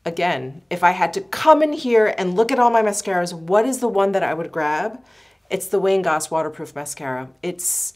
again, if I had to come in here and look at all my mascaras, what is the one that I would grab? It's the Wayne Goss Waterproof Mascara. It's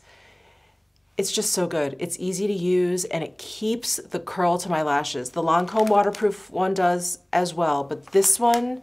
it's just so good. It's easy to use and it keeps the curl to my lashes. The Lancome waterproof one does as well, but this one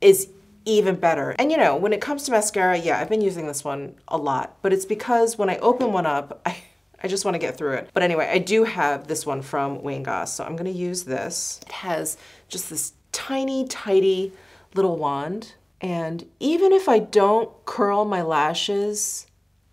is even better. And you know, when it comes to mascara, yeah, I've been using this one a lot, but it's because when I open one up, I, I just wanna get through it. But anyway, I do have this one from Wayne Goss, so I'm gonna use this. It has just this tiny, tidy little wand. And even if I don't curl my lashes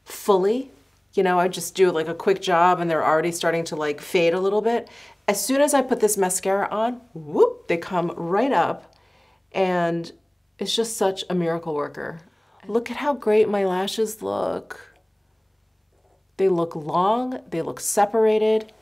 fully, you know, I just do like a quick job and they're already starting to like fade a little bit. As soon as I put this mascara on, whoop, they come right up and it's just such a miracle worker. Look at how great my lashes look. They look long, they look separated,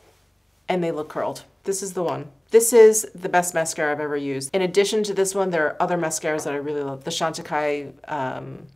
and they look curled. This is the one. This is the best mascara I've ever used. In addition to this one, there are other mascaras that I really love. The Chantecaille um,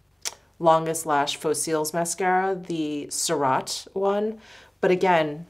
Longest Lash Faux Cils mascara, the Surratt one. But again,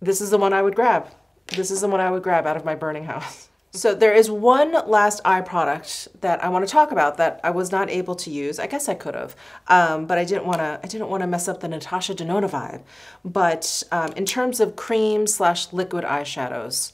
this is the one I would grab. This is the one I would grab out of my burning house. So there is one last eye product that I want to talk about that I was not able to use. I guess I could have, um, but I didn't want to. I didn't want to mess up the Natasha Denona vibe. But um, in terms of cream slash liquid eyeshadows,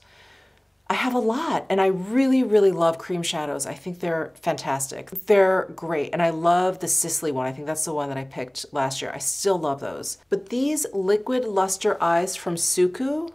I have a lot and I really, really love cream shadows. I think they're fantastic. They're great. And I love the Sisley one. I think that's the one that I picked last year. I still love those. But these liquid luster eyes from Suqqu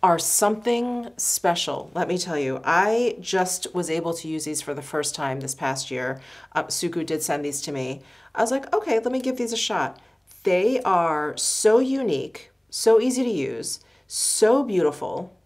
are something special. Let me tell you, I just was able to use these for the first time this past year. Uh, Suqqu did send these to me. I was like, okay, let me give these a shot. They are so unique, so easy to use, so beautiful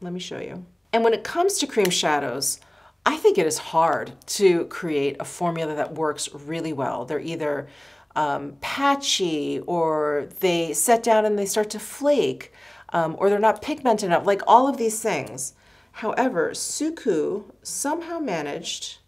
let me show you. And when it comes to cream shadows, I think it is hard to create a formula that works really well. They're either um, patchy or they set down and they start to flake um, or they're not pigmented enough, like all of these things. However, Suqqu somehow managed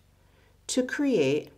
to create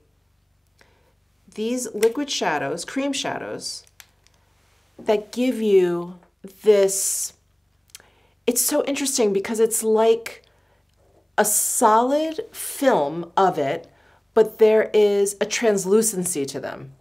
these liquid shadows, cream shadows, that give you this it's so interesting because it's like a solid film of it, but there is a translucency to them.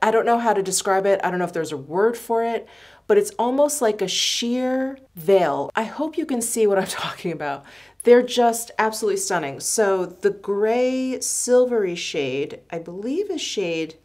I don't know how to describe it. I don't know if there's a word for it, but it's almost like a sheer veil. I hope you can see what I'm talking about. They're just absolutely stunning. So the gray silvery shade, I believe is shade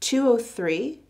203.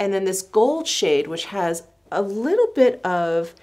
And then this gold shade, which has a little bit of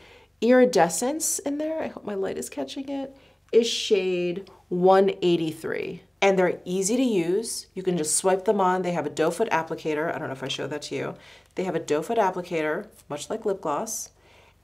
iridescence in there, I hope my light is catching it, is shade 183. And they're easy to use. You can just swipe them on. They have a doe foot applicator. I don't know if I showed that to you. They have a doe foot applicator, much like lip gloss.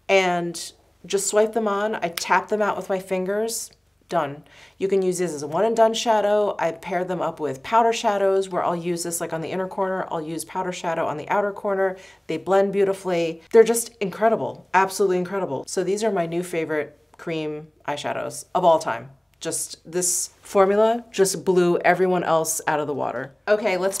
And just swipe them on. I tap them out with my fingers done. You can use this as a one and done shadow. I've paired them up with powder shadows where I'll use this like on the inner corner. I'll use powder shadow on the outer corner. They blend beautifully. They're just incredible, absolutely incredible. So these are my new favorite cream eyeshadows of all time. Just this formula just blew everyone else out of the water. Okay, let's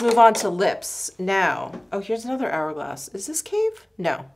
move on to lips. Now, oh, here's another hourglass. Is this Cave? No,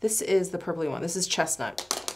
this is the purpley one. This is Chestnut.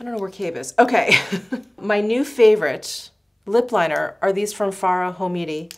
I don't know where Cave is. Okay, my new favorite lip liner are these from Fara Homidi.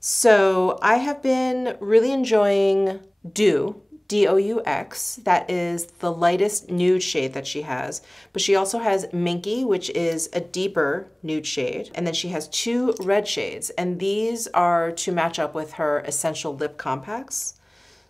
So I have been really enjoying Doux, D-O-U-X. That is the lightest nude shade that she has. But she also has Minky, which is a deeper nude shade. And then she has two red shades. And these are to match up with her Essential Lip Compacts.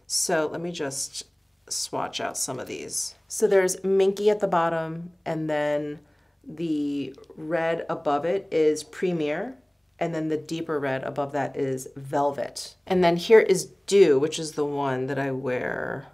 So let me just swatch out some of these. So there's Minky at the bottom, and then the red above it is Premier, and then the deeper red above that is Velvet. And then here is Doux, which is the one that I wear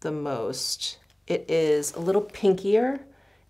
the most. It is a little pinkier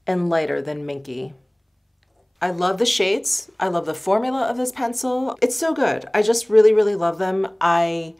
and lighter than Minky. I love the shades. I love the formula of this pencil. It's so good. I just really, really love them. I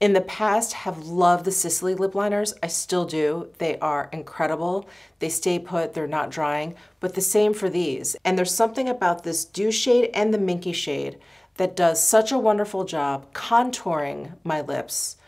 in the past have loved the Sisley lip liners. I still do. They are incredible. They stay put, they're not drying, but the same for these. And there's something about this Doux shade and the Minky shade that does such a wonderful job contouring my lips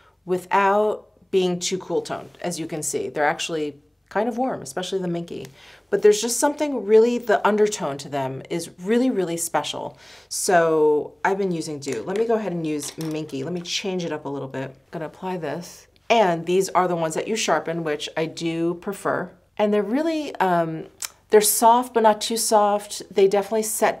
without being too cool toned, as you can see. They're actually kind of warm, especially the Minky. But there's just something really, the undertone to them is really, really special. So I've been using Doux. Let me go ahead and use Minky. Let me change it up a little bit. I'm gonna apply this. And these are the ones that you sharpen, which I do prefer. And they're really, um, they're soft, but not too soft. They definitely set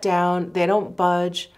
down. They don't budge.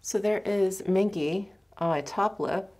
So there is Minky on my top lip.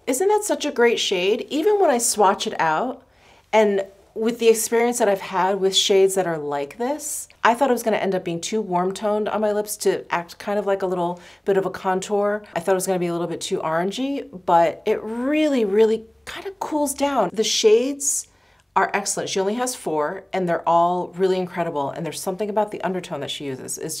Isn't that such a great shade? Even when I swatch it out, and with the experience that I've had with shades that are like this, I thought it was gonna end up being too warm toned on my lips to act kind of like a little bit of a contour. I thought it was gonna be a little bit too orangey, but it really, really kind of cools down. The shades are excellent. She only has four and they're all really incredible. And there's something about the undertone that she uses. It's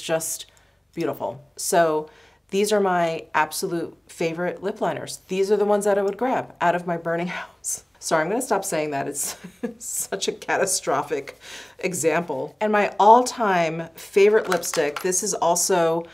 just beautiful. So these are my absolute favorite lip liners. These are the ones that I would grab out of my burning house. Sorry, I'm gonna stop saying that. It's such a catastrophic example. And my all-time favorite lipstick, this is also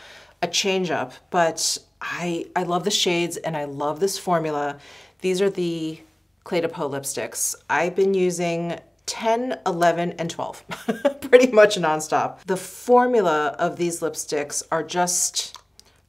a change up, but I, I love the shades and I love this formula. These are the Clé de Peau lipsticks. I've been using 10, 11, and 12, pretty much nonstop. The formula of these lipsticks are just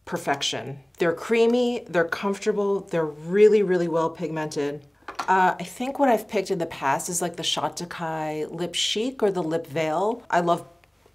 perfection. They're creamy, they're comfortable, they're really, really well pigmented. Uh, I think what I've picked in the past is like the Chantecaille Lip Chic or the Lip Veil. I love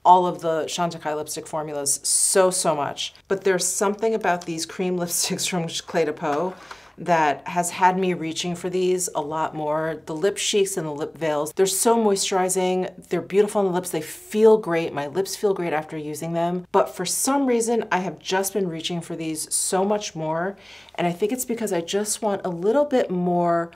all of the Chantecaille lipstick formulas so, so much. But there's something about these cream lipsticks from Clé de Peau that has had me reaching for these a lot more. The lip cheeks and the lip veils, they're so moisturizing. They're beautiful on the lips. They feel great. My lips feel great after using them. But for some reason, I have just been reaching for these so much more. And I think it's because I just want a little bit more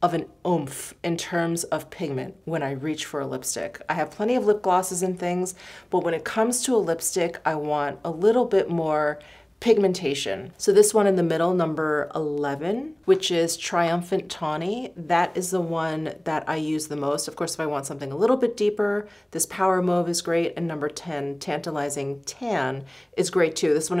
of an oomph in terms of pigment when I reach for a lipstick. I have plenty of lip glosses and things, but when it comes to a lipstick, I want a little bit more pigmentation. So this one in the middle, number 11, which is Triumphant Tawny, that is the one that I use the most. Of course, if I want something a little bit deeper, this Power Mauve is great, and number 10, Tantalizing Tan, is great too. This one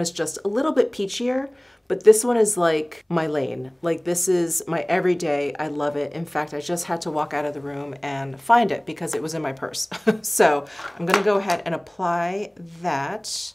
is just a little bit peachier, but this one is like my lane. Like this is my everyday, I love it. In fact, I just had to walk out of the room and find it because it was in my purse. so I'm gonna go ahead and apply that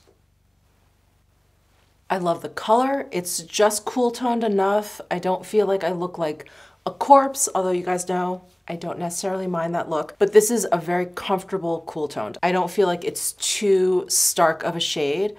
I love the color. It's just cool toned enough. I don't feel like I look like a corpse, although you guys know I don't necessarily mind that look, but this is a very comfortable cool toned. I don't feel like it's too stark of a shade,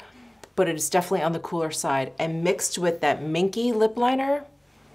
but it is definitely on the cooler side. And mixed with that Minky lip liner,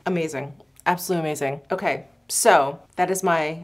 amazing, absolutely amazing. Okay, so that is my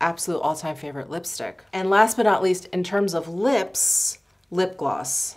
absolute all-time favorite lipstick. And last but not least, in terms of lips, lip gloss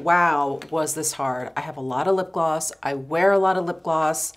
wow, was this hard. I have a lot of lip gloss. I wear a lot of lip gloss.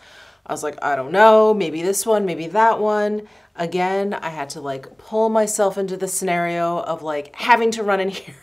I was like, I don't know, maybe this one, maybe that one. Again, I had to like pull myself into the scenario of like having to run in here,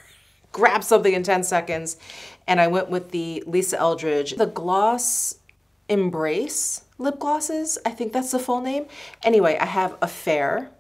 grab something in 10 seconds. And I went with the Lisa Eldridge, the Gloss Embrace lip glosses. I think that's the full name. Anyway, I have Affair.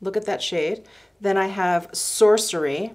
Look at that shade. Then I have Sorcery.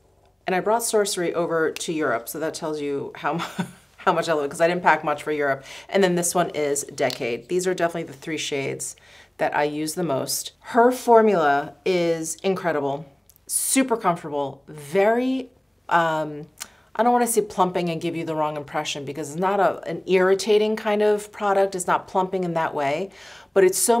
And I brought Sorcery over to Europe, so that tells you how much how much I love it because I didn't pack much for Europe. And then this one is Decade. These are definitely the three shades that I use the most. Her formula is incredible, super comfortable, very, um, I don't want to say plumping and give you the wrong impression because it's not a, an irritating kind of product. It's not plumping in that way, but it's so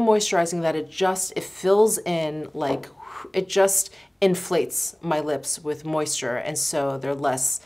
moisturizing that it just, it fills in like, it just inflates my lips with moisture and so they're less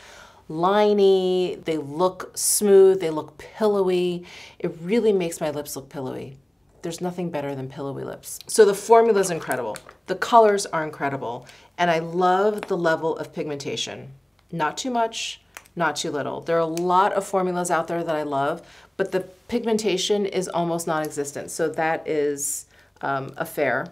liney, they look smooth, they look pillowy. It really makes my lips look pillowy. There's nothing better than pillowy lips. So the formula is incredible. The colors are incredible. And I love the level of pigmentation. Not too much, not too little. There are a lot of formulas out there that I love, but the pigmentation is almost non-existent. So that is um, a fair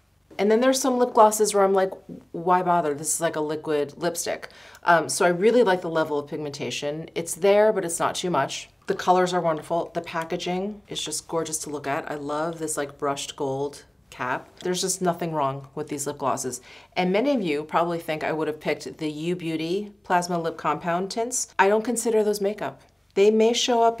and then there's some lip glosses where I'm like, why bother? This is like a liquid lipstick. Um, so I really like the level of pigmentation. It's there, but it's not too much. The colors are wonderful. The packaging is just gorgeous to look at. I love this like brushed gold cap. There's just nothing wrong with these lip glosses. And many of you probably think I would have picked the U Beauty Plasma Lip Compound tints. I don't consider those makeup. They may show up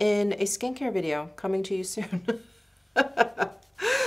in a skincare video coming to you soon.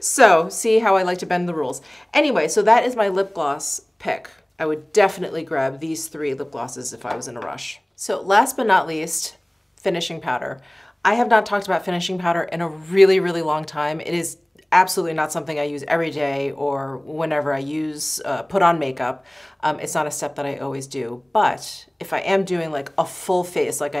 so see how I like to bend the rules. Anyway, so that is my lip gloss pick. I would definitely grab these three lip glosses if I was in a rush. So last but not least, finishing powder. I have not talked about finishing powder in a really, really long time. It is absolutely not something I use every day or whenever I use, uh, put on makeup. Um, it's not a step that I always do. But if I am doing like a full face like I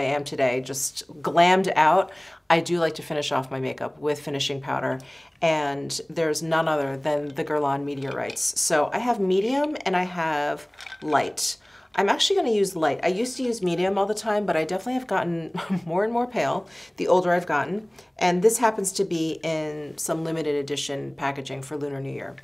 am today, just glammed out, I do like to finish off my makeup with finishing powder. And there's none other than the Guerlain Meteorites. So I have medium and I have light. I'm actually going to use light. I used to use medium all the time, but I definitely have gotten more and more pale the older I've gotten. And this happens to be in some limited edition packaging for Lunar New Year.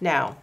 Now,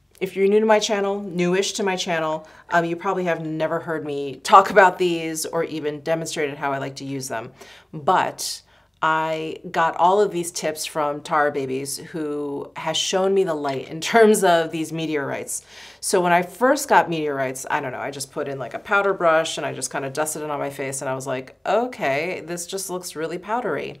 if you're new to my channel, newish to my channel, um, you probably have never heard me talk about these or even demonstrated how I like to use them. But I got all of these tips from Tara Babies, who has shown me the light in terms of these meteorites. So when I first got meteorites, I don't know, I just put in like a powder brush and I just kind of dusted it on my face and I was like, okay, this just looks really powdery.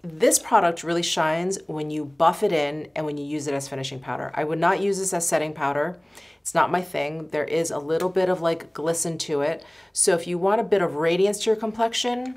This product really shines when you buff it in and when you use it as finishing powder. I would not use this as setting powder. It's not my thing. There is a little bit of like glisten to it. So if you want a bit of radiance to your complexion,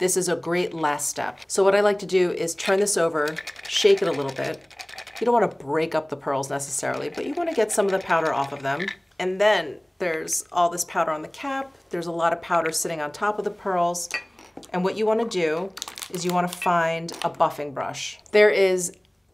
this is a great last step. So what I like to do is turn this over, shake it a little bit. You don't want to break up the pearls necessarily, but you want to get some of the powder off of them. And then there's all this powder on the cap. There's a lot of powder sitting on top of the pearls. And what you want to do is you want to find a buffing brush. There is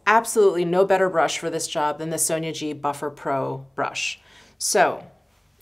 absolutely no better brush for this job than the Sonia G Buffer Pro brush. So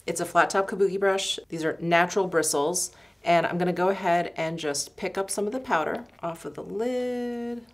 it's a flat top kabuki brush. These are natural bristles. And I'm gonna go ahead and just pick up some of the powder off of the lid.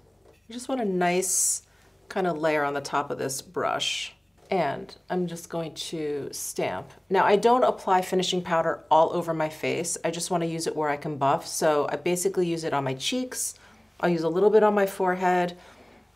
I just want a nice kind of layer on the top of this brush. And I'm just going to stamp. Now I don't apply finishing powder all over my face. I just wanna use it where I can buff. So I basically use it on my cheeks. I'll use a little bit on my forehead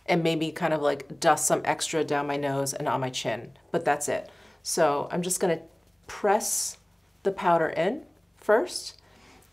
and maybe kind of like dust some extra down my nose and on my chin, but that's it. So I'm just gonna press the powder in first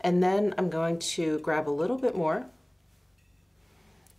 and then I'm going to grab a little bit more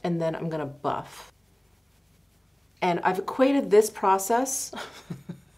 and then I'm gonna buff. And I've equated this process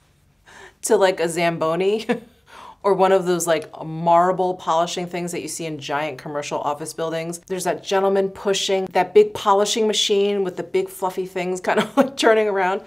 to like a Zamboni or one of those like marble polishing things that you see in giant commercial office buildings. There's that gentleman pushing that big polishing machine with the big fluffy things kind of like turning around.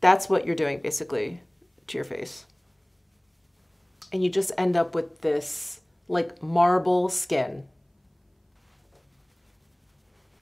That's what you're doing basically to your face. And you just end up with this like marble skin.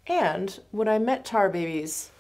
And when I met Tar Babies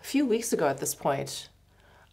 a few weeks ago at this point,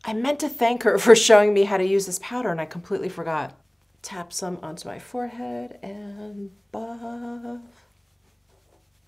I meant to thank her for showing me how to use this powder and I completely forgot. Tap some onto my forehead and buff.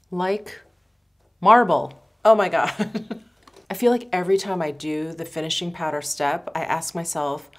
Like marble. Oh my God. I feel like every time I do the finishing powder step, I ask myself,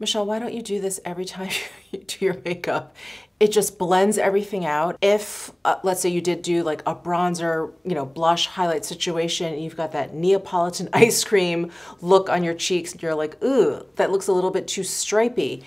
Michelle, why don't you do this every time you do your makeup? It just blends everything out. If, uh, let's say you did do like a bronzer, you know, blush highlight situation, you've got that Neapolitan ice cream look on your cheeks, and you're like, ooh, that looks a little bit too stripy.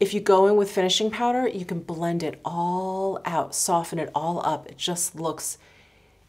If you go in with finishing powder, you can blend it all out, soften it all up. It just looks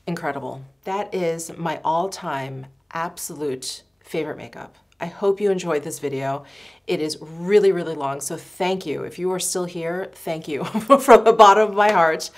incredible. That is my all-time absolute favorite makeup. I hope you enjoyed this video. It is really, really long, so thank you. If you are still here, thank you from the bottom of my heart.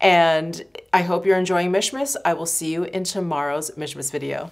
And I hope you're enjoying Mishmas. I will see you in tomorrow's Mishmas video.